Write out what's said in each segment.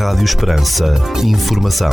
Rádio Esperança. Informação.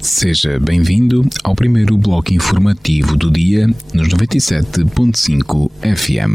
Seja bem-vindo ao primeiro bloco informativo do dia nos 97.5 FM.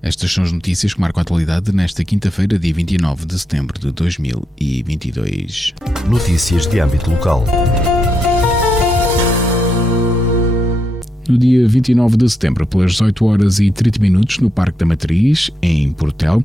Estas são as notícias que marcam a atualidade nesta quinta-feira, dia 29 de setembro de 2022. Notícias de âmbito local. No dia 29 de setembro, pelas 18 horas e 30 minutos, no Parque da Matriz, em Portel,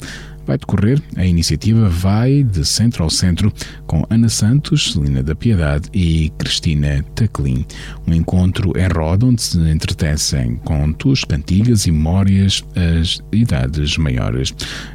vai decorrer a iniciativa Vai de Centro ao Centro com Ana Santos, Celina da Piedade e Cristina Taclin. Um encontro em roda onde se entretecem contos, cantigas e memórias às idades maiores.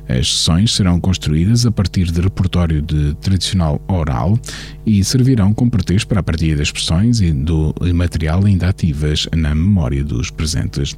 As sessões serão construídas a partir de repertório de tradicional oral e servirão como pretexto para a partilha das expressões e do material ainda ativas na memória dos presentes.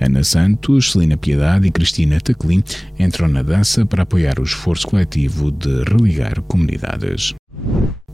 Ana Santos, Celina Piedade e Cristina Taclin entram na dança para apoiar o esforço coletivo de religar comunidades.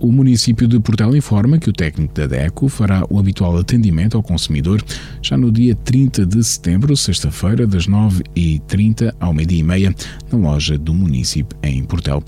O município de Portel informa que o técnico da DECO fará o habitual atendimento ao consumidor já no dia 30 de setembro, sexta-feira, das 9h30 ao meio-dia e meia, na loja do município em Portel.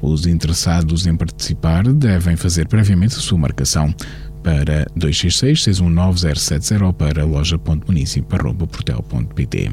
Os interessados em participar devem fazer previamente a sua marcação para 266 619 070 para loja.municipio.portel.pt.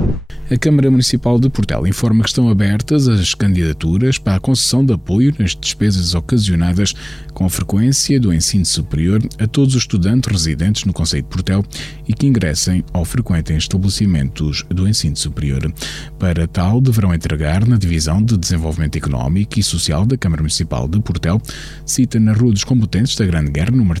A Câmara Municipal de Portel informa que estão abertas as candidaturas para a concessão de apoio nas despesas ocasionadas com frequência do ensino superior a todos os estudantes residentes no Conselho de Portel e que ingressem ou frequentem estabelecimentos do ensino superior. Para tal, deverão entregar na Divisão de Desenvolvimento Económico e Social da Câmara Municipal de Portel, cita na Rua dos Competentes da Grande Guerra, número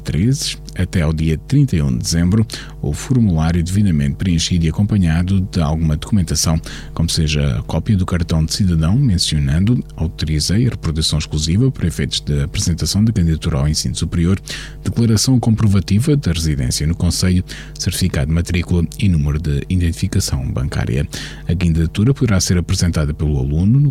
13, até ao dia 31 de dezembro, o formulário devidamente preenchido e acompanhado de alguma documentação, como seja a cópia do cartão de cidadão mencionando autorizei a reprodução exclusiva para efeitos de apresentação da candidatura ao ensino superior, declaração comprovativa da residência no Conselho, certificado de matrícula e número de identificação bancária. A candidatura poderá ser apresentada pelo aluno, no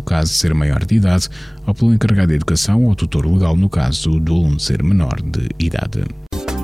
caso de ser maior de idade, ou pelo encarregado de educação ou tutor legal, no caso do aluno ser menor de idade.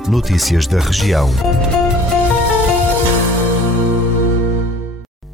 Notícias da região.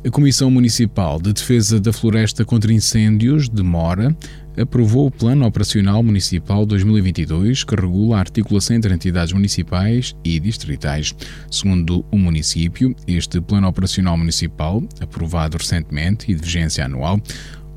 A Comissão Municipal de Defesa da Floresta contra Incêndios de Mora aprovou o Plano Operacional Municipal 2022, que regula a articulação entre entidades municipais e distritais. Segundo o município, este Plano Operacional Municipal, aprovado recentemente e de vigência anual,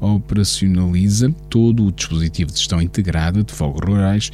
operacionaliza todo o dispositivo de gestão integrada de fogos rurais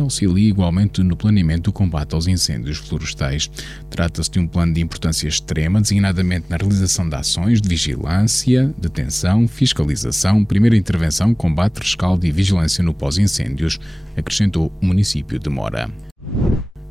auxilia igualmente no planeamento do combate aos incêndios florestais. Trata-se de um plano de importância extrema, designadamente na realização de ações de vigilância, detenção, fiscalização, primeira intervenção, combate, rescaldo e vigilância no pós-incêndios, acrescentou o município de Mora.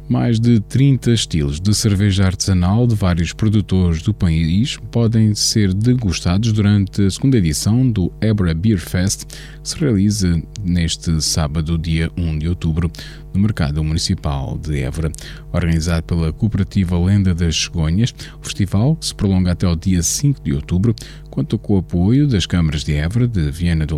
Mais de 30 estilos de cerveja artesanal de vários produtores do país podem ser degustados durante a segunda edição do Ebra Beer Fest, que se realiza neste sábado, dia 1 de outubro, no Mercado Municipal de Évora. Organizado pela Cooperativa Lenda das Cegonhas, o festival, que se prolonga até o dia 5 de outubro, conta com o apoio das câmaras de Évora, de Viana do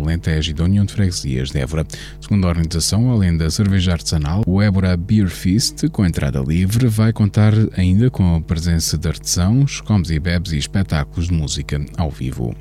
Alentejo e da União de Freguesias de Évora. Segundo a organização, além da cerveja artesanal, o Évora Beer Feast, com entrada livre, vai contar ainda com a presença de artesãos, comes e bebes e espetáculos de música ao vivo.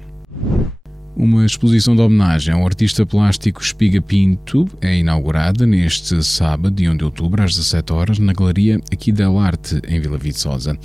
Uma exposição de homenagem ao artista plástico Espiga Pinto é inaugurada neste sábado, de 1 de outubro, às 17 horas, na Galeria Aqui da Arte, em Vila Viçosa.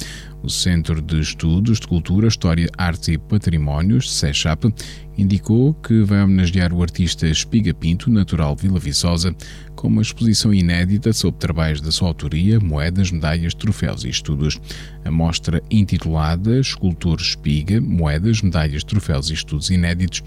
O Centro de Estudos de Cultura, História, Arte e Patrimónios, CECHAP, indicou que vai homenagear o artista Espiga Pinto, natural Vila Viçosa, com uma exposição inédita sobre trabalhos da sua autoria, moedas, medalhas, troféus e estudos. A mostra intitulada Escultor Espiga, Moedas, Medalhas, Troféus e Estudos Inéditos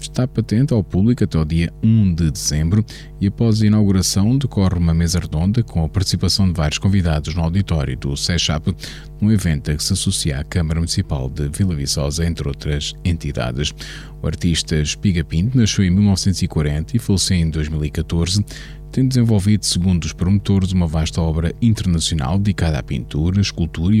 está patente ao público até o dia 1 de dezembro e após a inauguração decorre uma mesa redonda com a participação de vários convidados no auditório do SECHAP, um evento a que se associa à Câmara Municipal de Vila Viçosa, entre outras entidades. O artista Espiga Pinto nasceu em 1940 e faleceu em 2014, tendo desenvolvido, segundo os promotores, uma vasta obra internacional dedicada à pintura, escultura e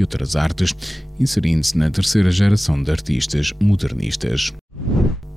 outras artes, inserindo-se na terceira geração de artistas modernistas.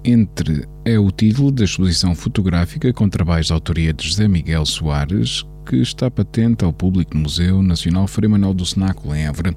Entre é o título da exposição fotográfica com trabalhos de autoria de José Miguel Soares, que está patente ao público no Museu Nacional Frei do Cenáculo, em Évora,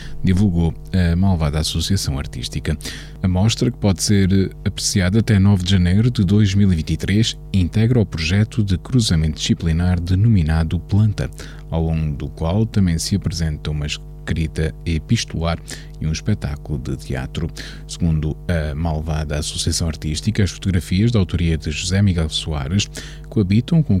divulgou a malvada Associação Artística. A mostra, que pode ser apreciada até 9 de janeiro de 2023, integra o projeto de cruzamento disciplinar denominado Planta, ao longo do qual também se apresenta uma escrita epistolar e um espetáculo de teatro. Segundo a malvada Associação Artística, as fotografias da autoria de José Miguel Soares coabitam com a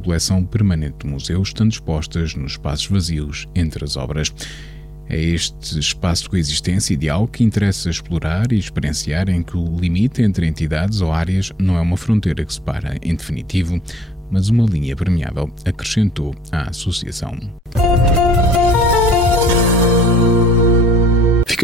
coleção permanente do museu, estando expostas nos espaços vazios entre as obras. É este espaço de coexistência ideal que interessa explorar e experienciar, em que o limite entre entidades ou áreas não é uma fronteira que separa, em definitivo, mas uma linha permeável, acrescentou a associação.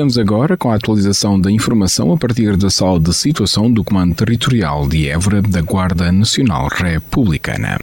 Ficamos agora com a atualização da informação a partir da sala de situação do Comando Territorial de Évora da Guarda Nacional Republicana.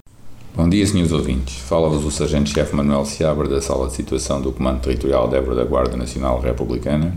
Bom dia, senhores ouvintes. Fala-vos o Sargento-Chefe Manuel Seabra da Sala de Situação do Comando Territorial de Évora da Guarda Nacional Republicana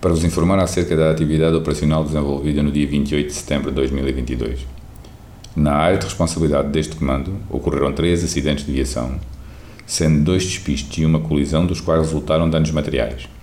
para vos informar acerca da atividade operacional desenvolvida no dia 28 de setembro de 2022. Na área de responsabilidade deste comando ocorreram três acidentes de viação, sendo dois despistes e uma colisão dos quais resultaram danos materiais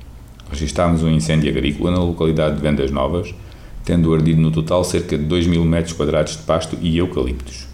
registámos um incêndio agrícola na localidade de Vendas Novas, tendo ardido no total cerca de 2 mil metros quadrados de pasto e eucaliptos.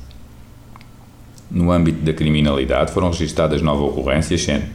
No âmbito da criminalidade foram registadas nove ocorrências, sendo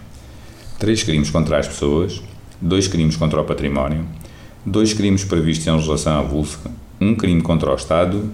três crimes contra as pessoas, dois crimes contra o património, dois crimes previstos em legislação avulsa, um crime contra o Estado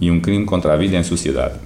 e um crime contra a vida em sociedade.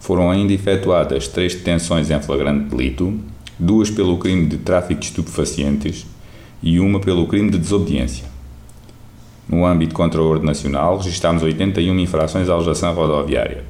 Foram ainda efetuadas três detenções em flagrante delito, duas pelo crime de tráfico de estupefacientes e uma pelo crime de desobediência. No âmbito contra a ordem nacional, registámos 81 infrações à legislação rodoviária.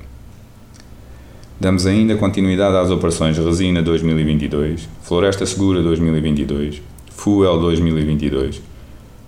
Damos ainda continuidade às operações Resina 2022, Floresta Segura 2022, Fuel 2022,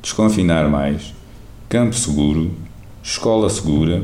Desconfinar Mais, Campo Seguro, Escola Segura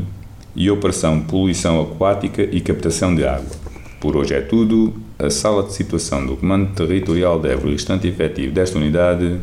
e Operação Poluição Aquática e Captação de Água. Por hoje é tudo. A sala de situação do Comando Territorial de Évora instante efetivo desta unidade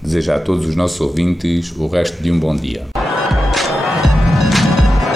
deseja a todos os nossos ouvintes o resto de um bom dia.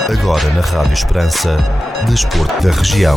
Agora na Rádio Esperança, Desporto da Região.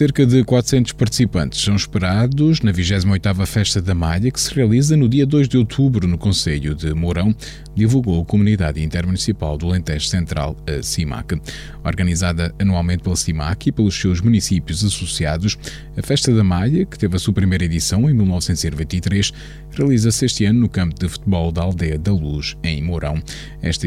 Cerca de 400 participantes são esperados na 28ª Festa da Malha, que se realiza no dia 2 de outubro no Conselho de Mourão, divulgou a Comunidade Intermunicipal do Alentejo Central, a CIMAC. Organizada anualmente pela CIMAC e pelos seus municípios associados, a Festa da Malha, que teve a sua primeira edição em 1923, realiza-se este ano no campo de futebol da Aldeia da Luz, em Mourão. Esta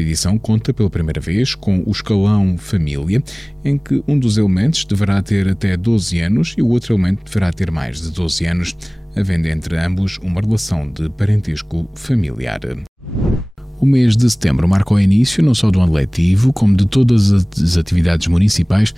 edição conta pela primeira vez com o escalão Família, em que um dos elementos deverá ter até 12 anos e o outro elemento deverá ter mais de 12 anos, havendo entre ambos uma relação de parentesco familiar. O mês de setembro marcou o início não só do ano letivo, como de todas as atividades municipais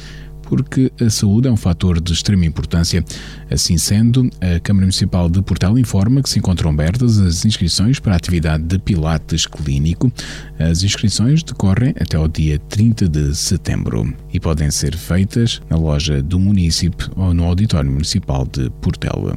porque a saúde é um fator de extrema importância. Assim sendo, a Câmara Municipal de Portel informa que se encontram abertas as inscrições para a atividade de Pilates Clínico. As inscrições decorrem até ao dia 30 de setembro e podem ser feitas na loja do município ou no Auditório Municipal de Portela.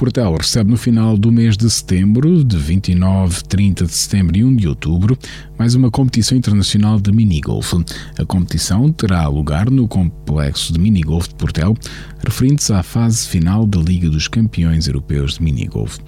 Portel recebe no final do mês de setembro, de 29, 30 de setembro e 1 de outubro, mais uma competição internacional de minigolf. A competição terá lugar no complexo de minigolf de Portel, referindo-se à fase final da Liga dos Campeões Europeus de Minigolf.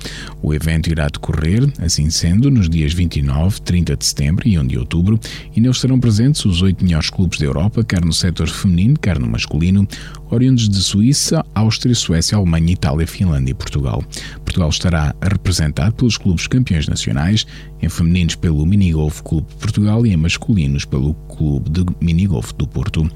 O evento irá decorrer, assim sendo, nos dias 29, 30 de setembro e 1 de outubro, e neles estarão presentes os oito melhores clubes da Europa, quer no setor feminino, quer no masculino, oriundos de Suíça, Áustria, Suécia, Alemanha, Itália, Finlândia e Portugal. Portugal estará representado pelos clubes campeões nacionais, em femininos pelo Minigolf Clube Portugal e em masculinos pelo Clube de Minigolf do Porto.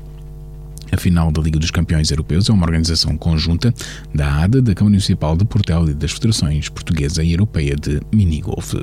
A final da Liga dos Campeões Europeus é uma organização conjunta da ADA, da Câmara Municipal de Portel e das Federações Portuguesa e Europeia de Minigolf.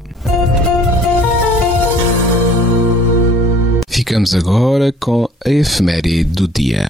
Ficamos agora com a efeméride do dia.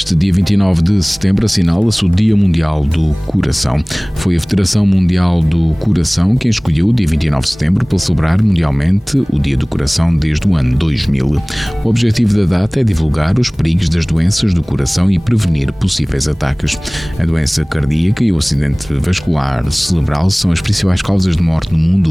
Neste dia 29 de setembro assinala-se o Dia Mundial do Coração. Foi a Federação Mundial do Coração quem escolheu o dia 29 de setembro para celebrar mundialmente o Dia do Coração desde o ano 2000. O objetivo da data é divulgar os perigos das doenças do coração e prevenir possíveis ataques. A doença cardíaca e o acidente vascular cerebral são as principais causas de morte no mundo,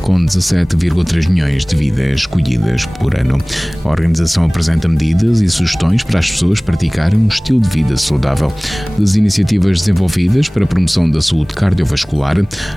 com 17,3 milhões de vidas escolhidas por ano. A organização apresenta medidas e sugestões para as pessoas praticarem um estilo de vida saudável. Das iniciativas desenvolvidas para a promoção da saúde cardiovascular,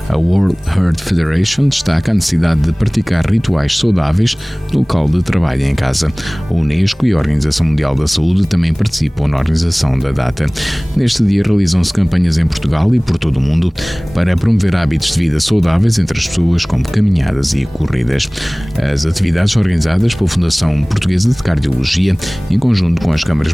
a World Heart Federation destaca a necessidade de praticar rituais saudáveis no local de trabalho e em casa. A Unesco e a Organização Mundial da Saúde também participam na organização da data. Neste dia realizam-se campanhas em Portugal e por todo o mundo para promover hábitos de vida saudáveis entre as pessoas, como caminhadas e corridas. As atividades organizadas pela Fundação Portuguesa de Cardiologia, em conjunto com as câmaras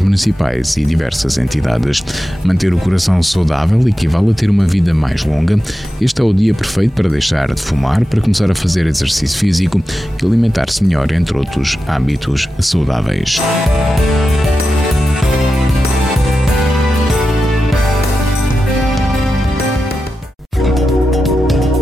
municipais e diversas entidades. Manter o coração saudável equivale a ter uma vida mais longa. Este é o dia perfeito para deixar de fumar, para começar a fazer exercício físico e alimentar-se melhor, entre outros hábitos saudáveis.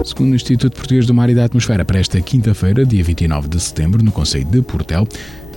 Segundo o Instituto Português do Mar e da Atmosfera, para esta quinta-feira, dia 29 de setembro, no Conselho de Portel,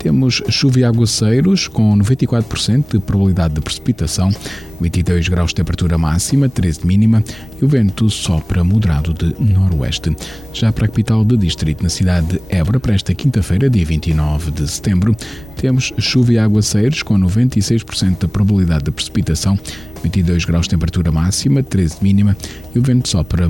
temos chuva e aguaceiros com 94% de probabilidade de precipitação, 22 graus de temperatura máxima, 13 de mínima e o vento sopra moderado de noroeste. Já para a capital do distrito, na cidade de Évora, para esta quinta-feira, dia 29 de setembro, temos chuva e aguaceiros com 96% de probabilidade de precipitação, 22 graus de temperatura máxima, 13 de mínima e o vento sopra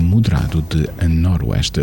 moderado de noroeste.